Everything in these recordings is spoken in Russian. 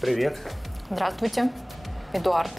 Привет. Здравствуйте, Эдуард.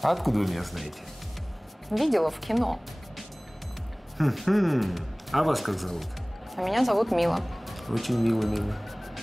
А откуда вы меня знаете? Видела в кино. А вас как зовут? А меня зовут Мила. Очень мило, мило.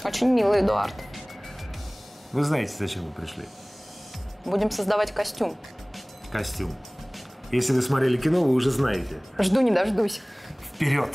Очень милый Эдуард. Вы знаете, зачем вы пришли? Будем создавать костюм. Костюм. Если вы смотрели кино, вы уже знаете. Жду не дождусь. Вперед!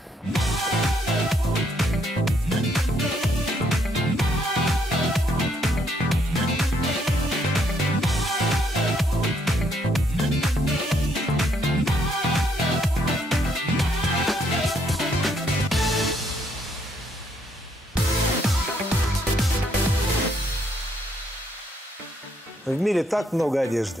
В мире так много одежды.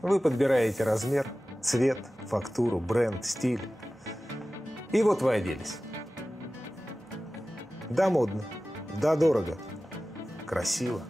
Вы подбираете размер, цвет, фактуру, бренд, стиль. И вот вы оделись. Да, модно. Да, дорого. Красиво.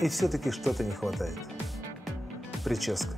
И все-таки что-то не хватает. Прическа.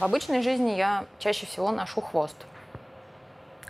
В обычной жизни я чаще всего ношу хвост.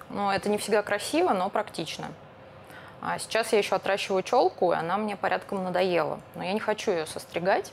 Ну, это не всегда красиво, но практично. А сейчас я еще отращиваю челку, и она мне порядком надоела. Но я не хочу ее состригать.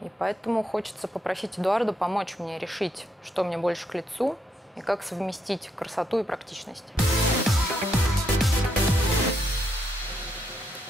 И поэтому хочется попросить Эдуарда помочь мне решить, что мне больше к лицу и как совместить красоту и практичность.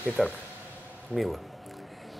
Итак, Мила,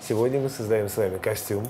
сегодня мы создаем с вами костюм,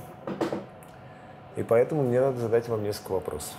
и поэтому мне надо задать вам несколько вопросов.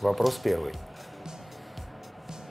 Вопрос первый.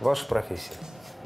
Ваша профессия?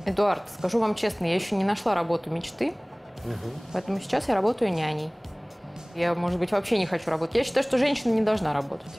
Эдуард, скажу вам честно, я еще не нашла работу мечты, поэтому сейчас я работаю няней. Я, может быть, вообще не хочу работать. Я считаю, что женщина не должна работать.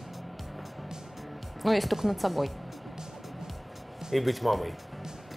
Ну, если только над собой. И быть мамой.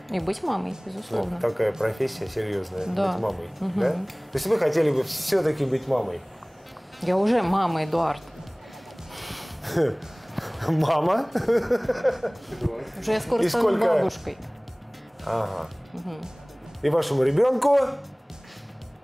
И быть мамой, Ну, безусловно. такая профессия серьезная, Да. быть мамой. Мгм. Да? То есть вы хотели бы все-таки быть мамой? Я уже мама, Эдуард. Мама? Уже я скоро И стану сколько? бабушкой. Ага. И вашему ребенку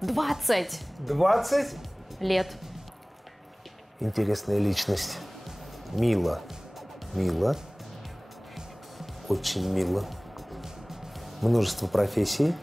20 20? лет. Интересная личность. Мила. Мила. Очень мило. Множество профессий.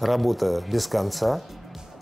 Работа без конца.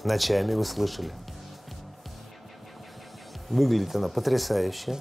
Ночами вы слышали. Выглядит она потрясающе.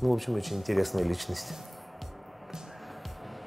Ну, в общем, очень интересная личность.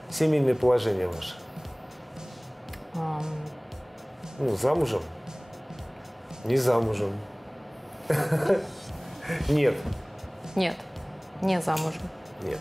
Семейное положение ваше. Ам, Ну, замужем? Не замужем. Нет, Нет, не замужем. нет.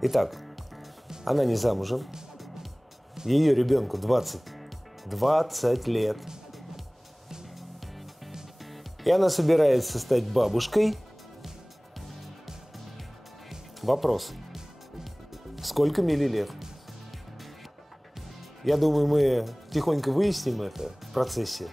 Итак, она не замужем. Ее ребенку 20. 20 лет. И она собирается стать бабушкой. Вопрос. Сколько Миле лет? Я думаю, мы тихонько выясним это в процессе.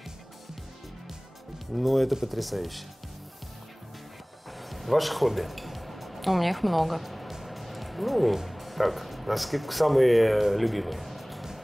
Но это потрясающе. Ваше хобби? У меня их много. Ну, так, на скидку самые любимые.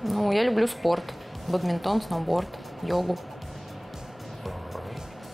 Ну, я люблю спорт. Бадминтон, сноуборд, йогу.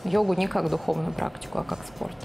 Йогу не как духовную практику, а как спорт.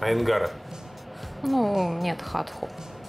Айнгара. Ну, нет, хатху.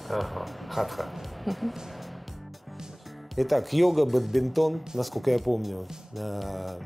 Ага, хатха. Итак, йога, бадминтон, насколько я помню, э,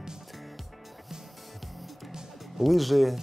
лыжи,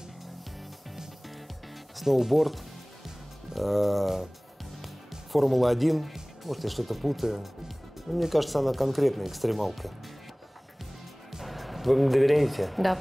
сноуборд, э, Формула-1, может, я что-то путаю. Ну, мне кажется, она конкретная экстремалка. Вы мне доверяете? Да.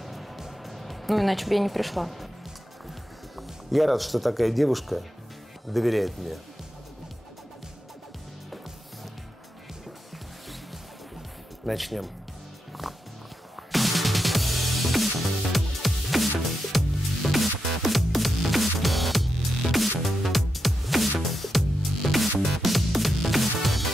Ну, иначе бы я не пришла. Я рад, что такая девушка доверяет мне. Начнем.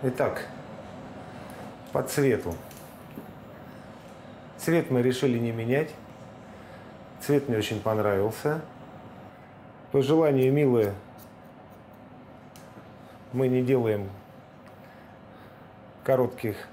Итак, по цвету. Цвет мы решили не менять. Цвет мне очень понравился. По желанию Милы мы не делаем коротких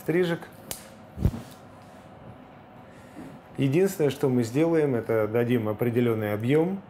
стрижек. Единственное, что мы сделаем, это дадим определенный объем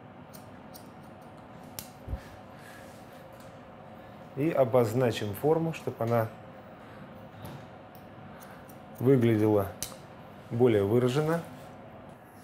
и обозначим форму, чтобы она выглядела более выраженно.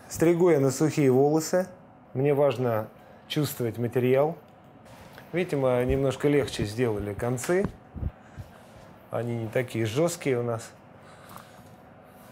Стригу я на сухие волосы. Мне важно чувствовать материал. Видите, мы немножко легче сделали концы. Они не такие жесткие у нас.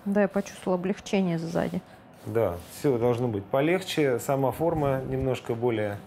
Да, я почувствовала облегчение сзади. Да, все должно быть полегче. Сама форма немножко более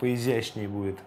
поизящнее будет.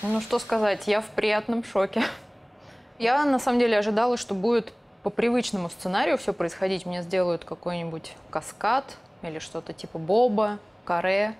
Ну что сказать, я в приятном шоке. Я на самом деле ожидала, что будет по привычному сценарию все происходить. Мне сделают какой-нибудь каскад или что-то типа боба, каре.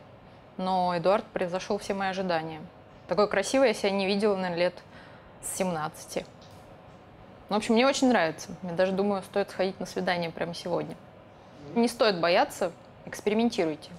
Но Эдуард превзошел все мои ожидания. Такой красивый я себя не видела, наверное, лет с 17. Ну, в общем, мне очень нравится. Я даже думаю, стоит сходить на свидание прямо сегодня. Не стоит бояться, экспериментируйте.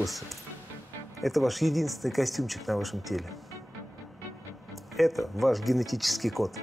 Волосы – это ваш единственный костюмчик на вашем теле. Это ваш генетический код.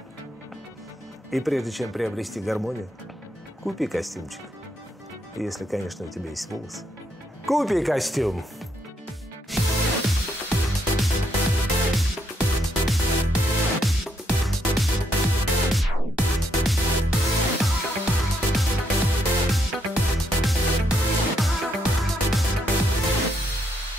И прежде чем приобрести гармонию, купи костюмчик. Если, конечно, у тебя есть волосы. Купи костюм!